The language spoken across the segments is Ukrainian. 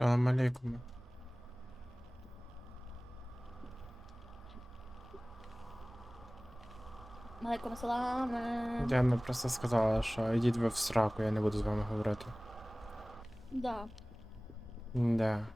Салам алейкум. Малейкум салам. Діана просто сказала, що йдіть ви в сраку, я не буду з вами говорити. Да. Да.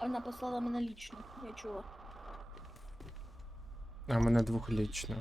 Вона послала мене лічно, я чула. А мене двохлічно.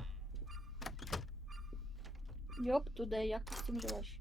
Йоп, туди, як ти з цим живеш?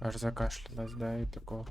Аж закашлялась, да, і такого.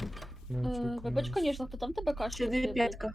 Ну, Е, очікувано. Вибач, звісно, хто там тебе каже? Сюди п'ятка.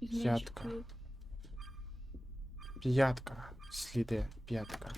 П'ятка. П'ятка. Сліди, п'ятка.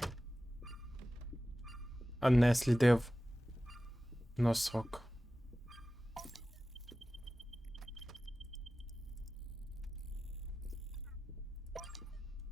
А не слідив носок.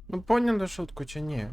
Ну поняли шутку чи ні?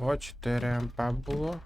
О, 4 МП було.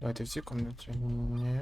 Давайте в цій комнаті. Ні.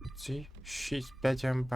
В цій 6, 5 МП.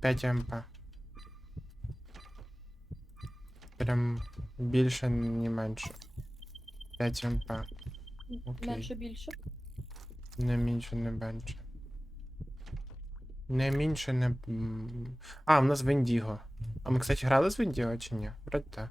5 МП. Прям більше, не менше. 5 МП. Окей. Менше більше. Не менше, не менше. Не менше, не. А, в нас Вендіго. А ми, кстати, грали з Вендіго чи ні? Вроді так.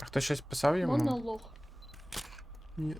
А хто щось писав йому? Монолог. Ні.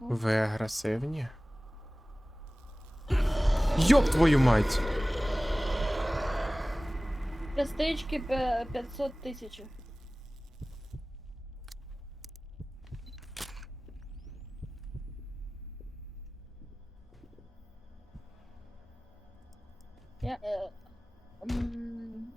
Ви агресивні? Йоп твою мать! Пе- 500 тисяч. Я, е, м,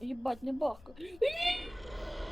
Їбать, не бахка.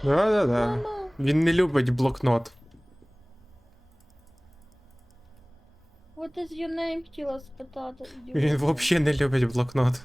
Да-да-да. Мама! Він не любить блокнот. What is your name? Хотіла спитати. Він взагалі не любить блокнот.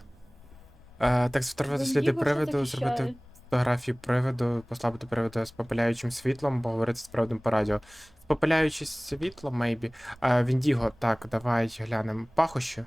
Так, сфотографувати сліди що приводу, захищає? зробити фотографії приводу, послабити приводу з попиляючим світлом, поговорити з приводом по радіо. З попиляючим світлом, мейбі. Віндіго, так, давай глянемо. Пахощі.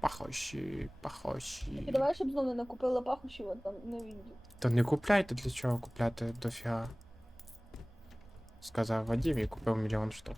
Пахощі, пахощі. І давай, щоб знову не накупила пахощі, от там на відео. То не купляйте, для чого купляти дофіга. Сказав Вадим і купив мільйон штук.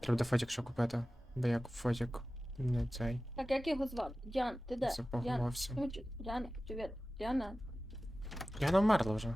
Треба буде фотик ще купити. Бо як фотик не цей. Так, як його звати? Діан, ти де? Діана. Запагувався. Чи- Діана, привіт. Діана. Не вмерла вже.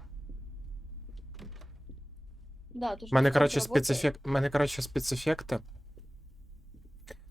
Да, У мене, коротше, спецефект. У мене, коротше, спецефекти.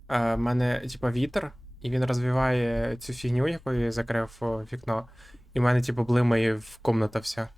У мене, типа, вітер, і він розвиває цю фігню, яку я закрив о, вікно. І в мене, типу, блимає в комната вся.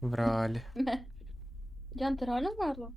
В реалі. Діан, ти реально вмерла?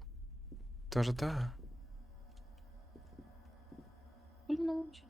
Тоже так. Блін, научи.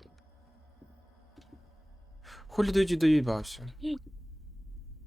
Хулі тоді доїбався.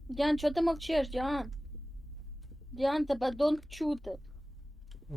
Діан, чого ти мовчиш, Діан? Діан, тебе донт чути.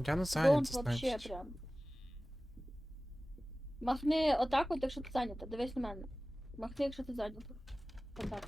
Я не Донт вообще значить. прям. Махни отак от, якщо ти зайнята. Дивись на мене. Махни, якщо ти зайнята. Отак.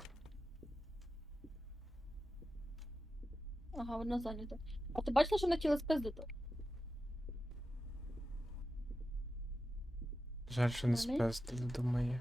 Ага, вона зайнята. А ти бачила, що вона хотіла спиздити? Жаль, що не спестили, думає.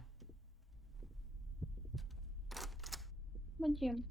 Вадим,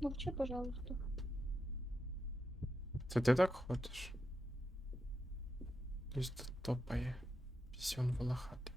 мовчи, пожалуйста. Це ти так ходиш? Десь тут топає. Пісюн волохатий.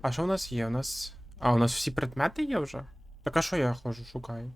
А що у нас є? У нас. А, у нас всі предмети є вже? Так а що я ходжу, шукаю?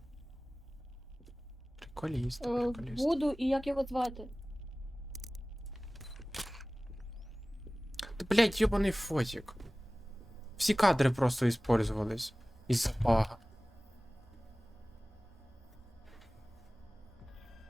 Приколіст, Е, приколіст. Буду і як його звати? Та, блядь, йобаний фотик. Всі кадри просто использовались. Із-за бага.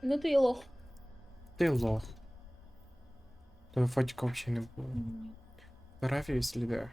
Ну ти лох. Ти лох. Тебе фотика взагалі не було. Фотографії сліди.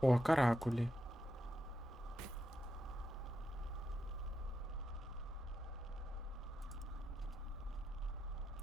О, каракулі.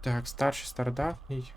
Так, старший стародавній.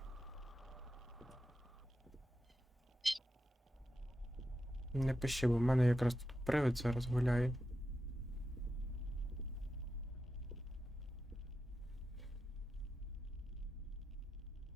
Не пиши, бо в мене якраз тут привид зараз гуляє.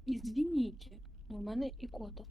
Ізвініть, у мене ікота.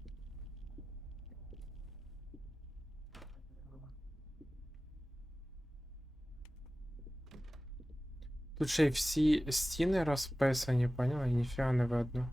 Тут ще й всі стіни розписані, поняла? І ніфіга не видно.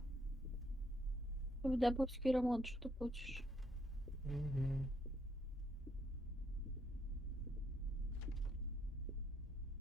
Веде ремонт, що ти хочеш. Мгм.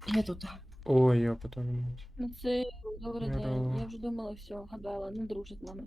Я тут. Ой, я потім. Ну це добрий день. Я вже думала, все, гадала, не дружить з нами.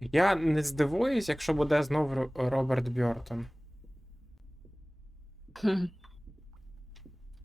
Я не здивуюсь, якщо буде знову Роберт Бьортон. Хм.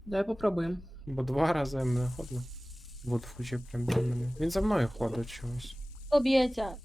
Давай попробуємо. Бо два рази мене ходив. Вот включив прям біля мене. Він за мною ходить чогось. Хто б'ється?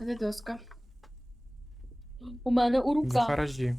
А де доска? У мене у В руках. гаражі.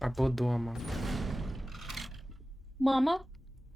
Або дома. Мама?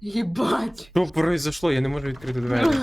Єбать! Що произошло? Я не можу відкрити двері.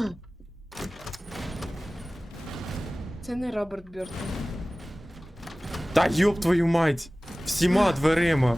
Це не Роберт Бёртон. Та йоб твою мать! Всіма дверима!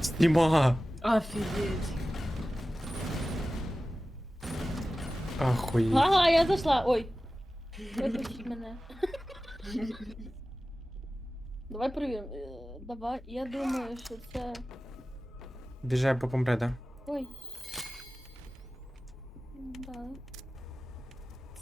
Всіма! Офігеть. Ахуєть. Ага, я зайшла. Ой. Випустіть мене. Давай перевіримо. Е, Давай, я думаю, що це. Біжай по помре, да? Ой. Да.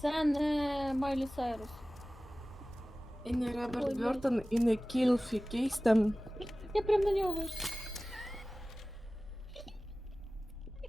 Це не Майлі Сайрус. І не Роберт Ой, ой. І не Кілфі Кейс там. Я прям на нього вийшла.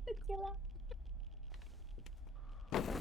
Хотіла.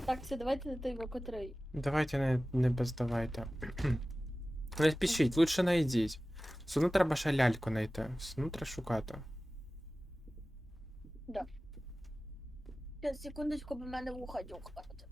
Так, все, давайте той його котрий. Давайте не, не бездавайте. Не спішіть, лучше найдіть. Все одно треба ще ляльку знайти. Все одно треба шукати. Сейчас, секундочку, бо в мене вуха дюкають.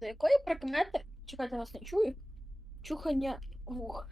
До якої прикмети? Чекайте, вас не чую. Чухання вух.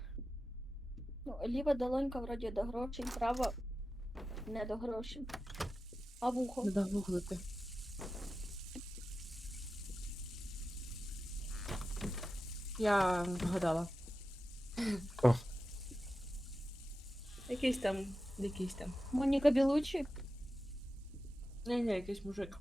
Ну, ліва долонька вроді до грошей, права не до грошей. А вухо? Треба гуглити. Я вгадала. О. Якийсь там, якийсь там. Моніка Білучі? Не, не, якийсь мужик.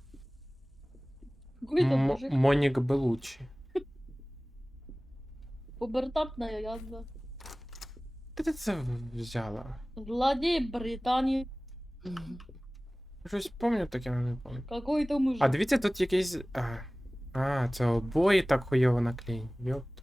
Гуй там М- мужик. Монік Белучі. Пубертатна язва. Де ти це взяла? Злодей Британії. Щось пам'ятаю таке, але не пам'ятаю. Какой то мужик. А дивіться, тут якийсь. А, а це обої так хуйово наклеєні. Йопт.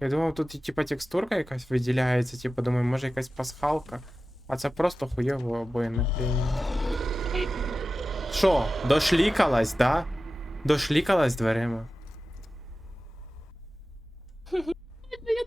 Я думав, тут і, типа текстурка якась виділяється, типа думаю, може якась пасхалка. А це просто хуйово обої наклеєні. Що, дошлікалась, да? Дошлікалась дверима. Я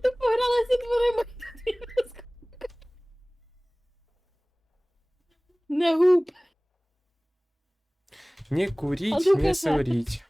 тупо гралася дверима. Не губ. Не А куріть, ну, не кажи. соріть.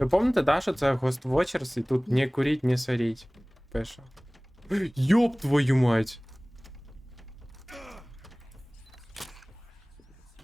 Ви пам'ятаєте, да, що це Ghost Watchers і тут не куріть, не соріть. Пише. Йоп твою мать!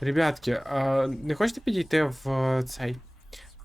Ребятки, а не хочете підійти в е, цей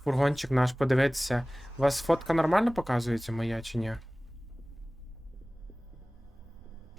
фургончик наш, подивитися? У вас фотка нормально показується моя чи ні?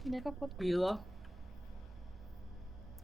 Яка фотка? Біла.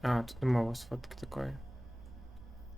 А, тут нема у вас фотки такої.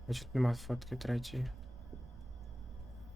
Значить нема фотки третьої.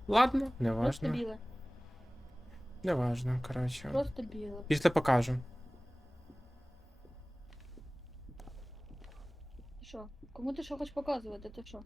Ладно, Просто неважно. біле. Неважно, коротше. Просто біле. Після покажу. Ти що? Кому ти що хочеш показувати? Ти що?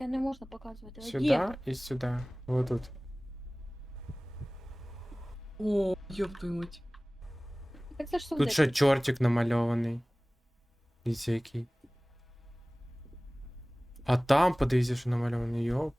Я не можна показувати. Сюди є. і сюди. Вот тут. О, ёб твою мать. Так це ж Тут ще чортик намальований. Дивіться який. А там, подивіться, що намальований. Йоп.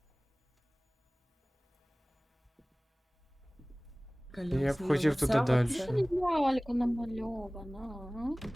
Я б хотів туди далі. Це не лялька намальована. а?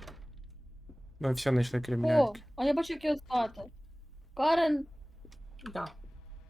Ми все знайшли О, кремлянки. а я бачу, як його звати. Карен Да.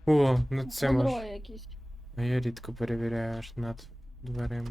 О, над цим Монро аж. якийсь. А я рідко перевіряю аж над дверима.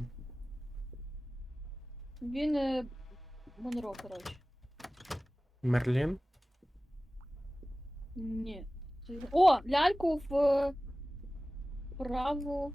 Він е, Монро, коротше. Мерлін? Ні. О, ляльку в е, праву.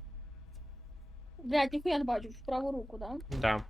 Блядь, ніхуя не бачу, в праву руку, да? Да.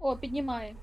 О, піднімає.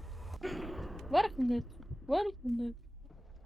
Вверх вниз, вверх вниз.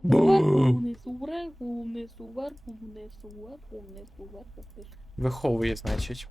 Вверху вниз, вверху вниз, вверху вниз, вверху вниз. Виховує, значить.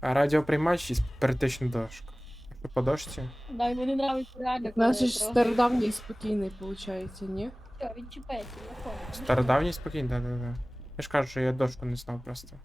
А радіоприймач і перетична дошка. Що по дошці? Да, мені нравиться реально. У нас же ж стародавній спокійний, виходить, ні? Все, відчіпайте, я понял. Стародавній спокійно, да, да, да. Я ж кажу, що я дошку не знав просто.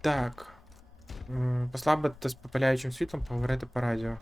Так. М, Послабити з попаляючим світлом, поговорити по радіо.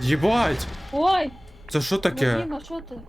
Єбать! Ой, Це що таке? Вадима, що ти?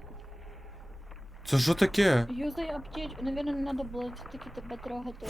Це що таке? Юзай аптечку. Наверное, не надо було таки тебе трогати.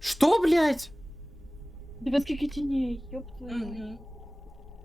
Що, блядь? Диви, скільки тіней, ёб твою. Угу.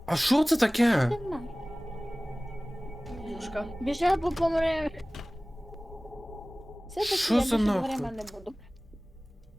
А що це таке? Ти на. Юшка. Біжи або помре. Все таки Що я за більше нахуй? дверима не буду.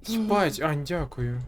Єбать, Ань, дякую.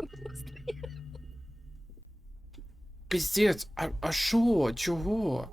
Піздець, а, а що? Чого?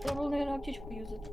Треба було, наверное, аптечку юзати.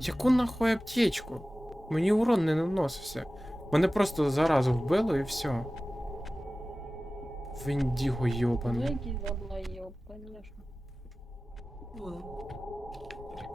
Яку нахуй аптечку? Мені урон не наносився. Мене просто заразу вбило і все. Віндіго Ну, йобаний. який заблайоб, конечно.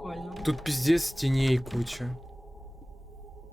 Прикольно. Тут піздець тіней куча.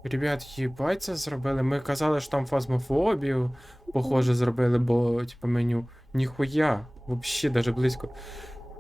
Ребят, їбать це зробили. Ми казали, що там фазмофобію, похоже, зробили, бо, типу, меню. Ніхуя. Вообще даже близько.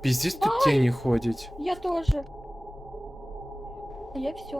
Піздець тут Ай! тіні ходять. Я тоже. А я все.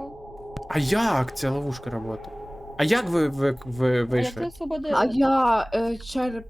А як ця ловушка работає? А як ви, ви, ви А як ти вийшли? А я е, череп,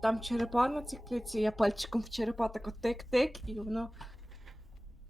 там черепа на цій клітці, я пальчиком в черепа так тик-тик, і воно.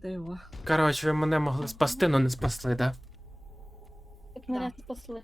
Диво. Коротше, ви мене могли спасти, но не спасли, да? Так мене Да. спасли.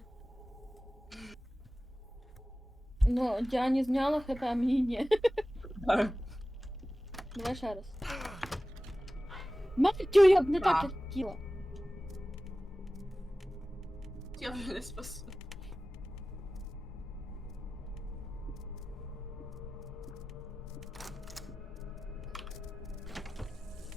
Ну, Діані зняла хп, а мені ні. Давай ще раз. Матю, я б не так хотіла. Я мене спасу.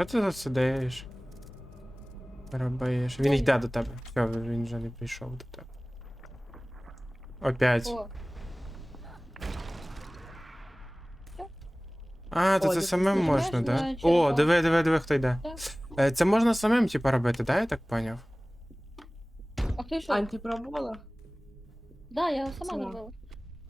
Що ти тут сидиш? Робиш. Він йде до тебе. Все, він вже не прийшов до тебе. Опять. О, А, то О, це ти самим знаєш, можна, да? знаю, О, черепа. диви, диви, диви, хто йде. Е, Це можна самим, типа, робити, да, я так поняв? а хто йшов? Ань, ти пробувала? Да, я сама Сама. робила.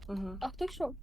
Угу. А хто йшов?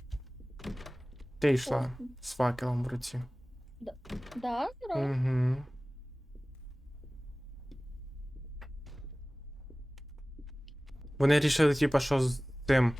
Ти йшла з факелом в руці. Да, здорово. Угу. Вони рішили, типа, що з тим.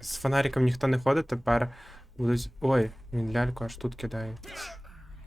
З фонариком ніхто не ходить, тепер будуть. Ой, він ляльку аж тут кидає.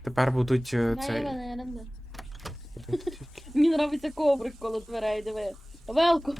Тепер будуть е, цей. Мені нравиться коврик коло дверей, диви. Велку.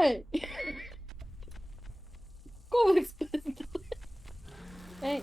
Ей! Коврик спиздили. Ей!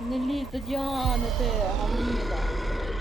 Не лізь до Діани, ти, гавніда.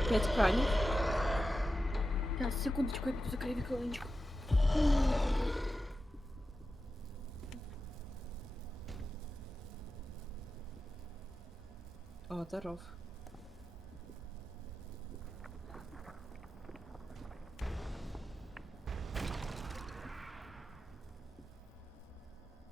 П'ять кранів. Зараз, секундочку, я піду закрию віконечко. О, здоров.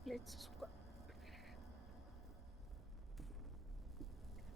Блять,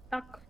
Так.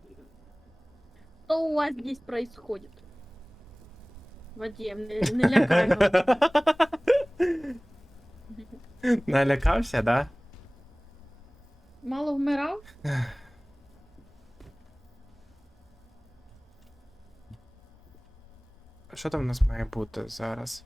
Что у вас здесь происходит? Вадим, не, не лякай мене. Налякався, да? Мало вмирав? Що там у нас має бути зараз?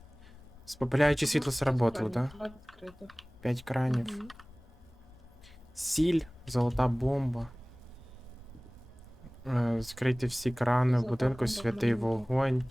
Спопиляючи світло сработало, да? Так? Відкрито. П'ять кранів. Мгм. Сіль, золота бомба. Е, всі крани в будинку, святий вогонь.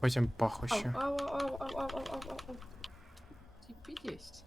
Потім пахощі. Типі єсть.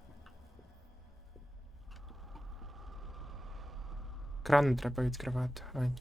Крани треба відкривати, Ань.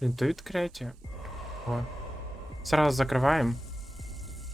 Блін, то відкриті. О. Зараз закриваємо,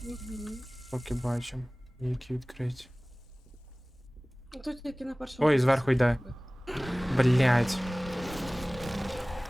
Угу. поки бачимо, які відкриті. Тут тільки на першому. Ой, зверху йде. Блять.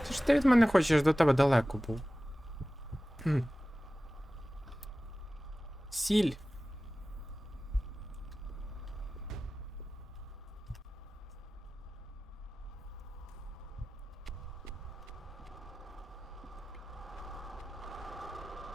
Ти ж ти від мене хочеш, до тебе далеко був. Хм. Сіль.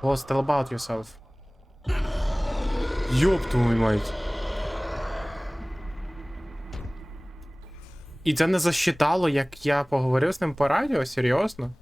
Ghost, tell about yourself. Йоп твою мать. І це не засчитало, як я поговорив з ним по радіо? Серйозно?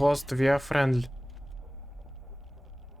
We are friend.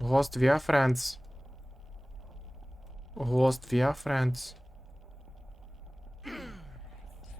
We are friends. We are friends.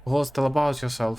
Ghost, tell about yourself.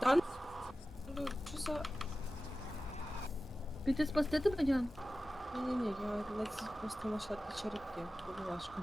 Та ну, що за. Піти спасти тебе, Діан? Ні-ні-ні, я ледь просто лишати черепки, було важко.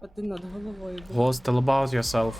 Один над головою був. Ghost, tell about yourself.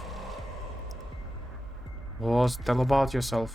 Ghost, tell about yourself.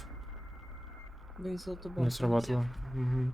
Він золотобок. Не сработало. Угу.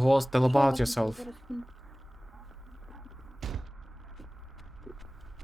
Ghost, tell about yourself.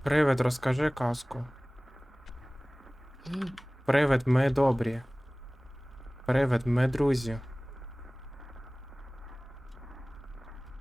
Привид, розкажи казку. Привид, ми добрі. Привид, ми друзі.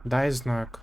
Дай знак.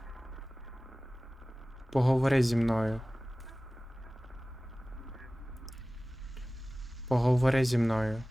Поговори зі мною. Поговори зі мною.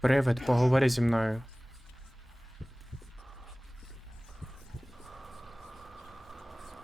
Привид, поговори зі мною.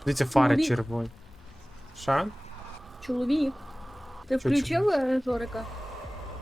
Дивіться, фари червоні. Що? Чоловік. Ти Що включив е, Жорика?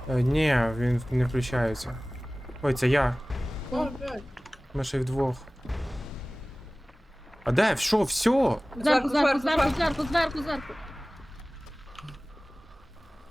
Е, ні, він не включається. Ой, це я. О, блядь. Ми ще й вдвох. А де? Що, все? Зверху, зверху, зверху, зверху, зверху, зверху.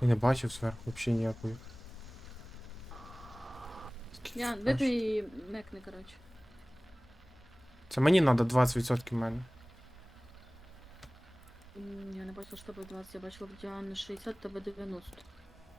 Я не бачив зверху взагалі ніякої. Аж? випий мекни, коротше. Це мені треба 20% в мене. М, Я не бачила, що тебе 20, я бачила в Діани 60, тебе 90.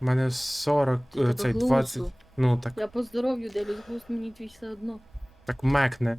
У мене 40, е, цей 20. Ну так, Я по здоров'ю дивлюсь, густ мені твій все одно. так мекне.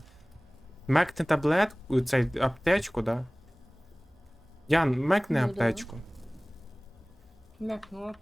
Мекне таблетку, цей аптечку, да? Ян, мекне Ну да. аптечку. М'якнула.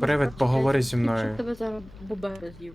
Привид, поговори зі мною. Щоб тебе зараз бобер з'їв.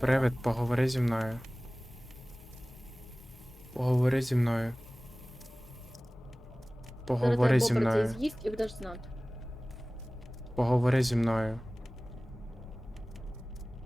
Привид, поговори зі мною. Поговори зі мною. Поговори зі мною. з'їсть і будеш знати. Поговори зі мною.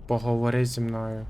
Поговори зі мною.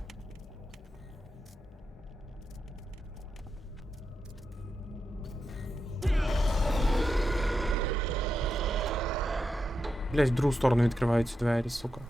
Блять, в другу сторону відкриваються двері, сука.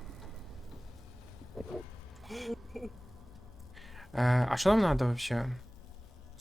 Е, а що нам надо вообще?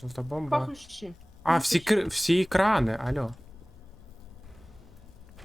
Жовта бомба. Пахощі. А, всі, кр... всі екрани, алло.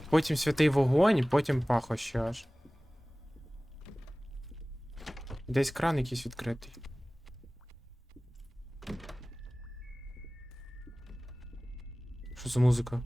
Потім святий вогонь, потім пахощі аж. Десь кран якийсь відкритий. Що за музика?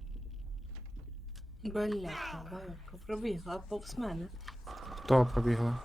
Бляха, далеко пробігла повз мене. Хто пробігла?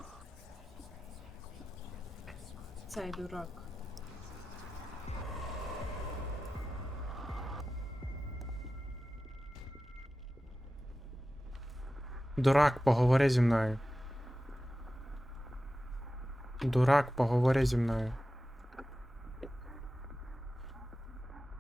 Цей дурак. Дурак, поговори зі мною. Дурак, поговори зі мною.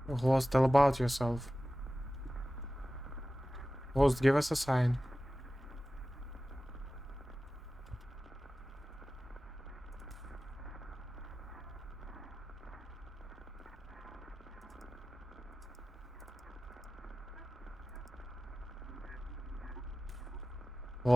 Ghost, tell about yourself. Ghost, give us a sign.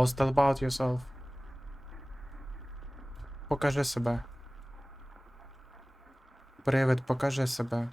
knows that about yourself? Покажи себе. Привид, покажи себе.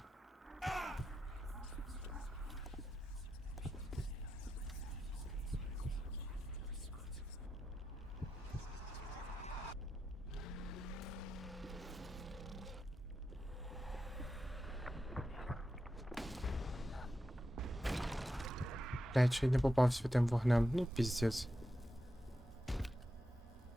Блять, ще й не попав святим вогнем. Ну, піздець.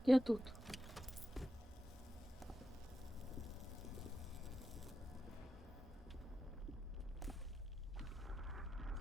Я тут.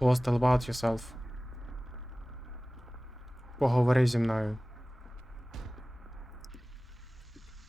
Hostile about yourself. Поговори зі мною.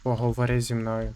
Поговори зі мною.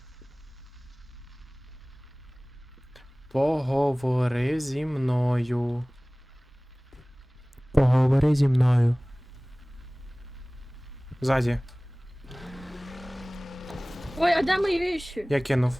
Поговори зі мною. Поговори зі мною. Ззаді. Ой, а де мої вещи? Я кинув.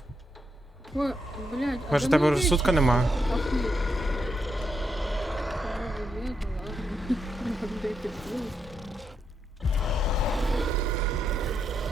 Ой, блядь, а Може, де тебе мої розсудка блядь, ладно. Де ти був?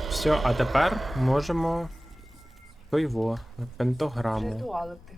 Все, а тепер можемо. Пиво. Пентограму. Ритуалити.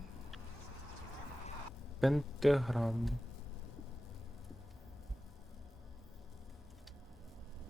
Пентаграму.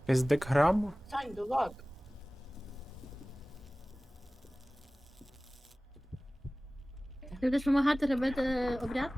Піздекграму? Сань, дулак. Ти будеш допомагати робити обряд?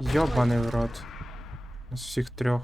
Йобаний в рот. З всіх трьох.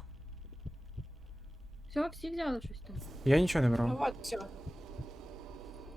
Все, всі взяли щось там. Я нічого не Ну брав. от, все.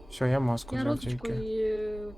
Все, я маску Я взяв розочку тільки. і е,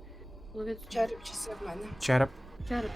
ловець. Череп часи в мене. Череп. Череп.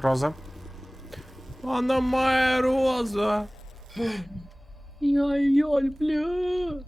Роза. Вона має роза. Я ее люблю.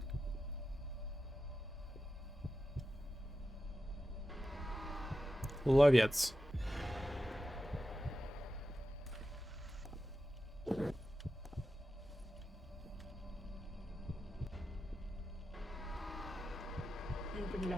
Ловец.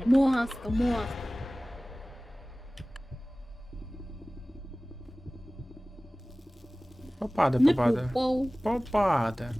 Мозг, мозг. Попаде, Не попаде. попав. Попаде.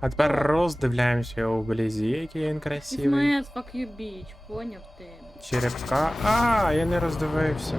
А тепер роздивляємося у близі, який він красивий. Fuck you, bitch. Поняв ти. Черепка. А, я не роздивився.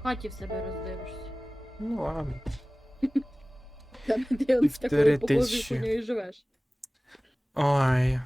В хаті в себе роздивишся. Ну ладно. Там от з Півтори такою похожою тисячі. хуйнею живеш. Ой.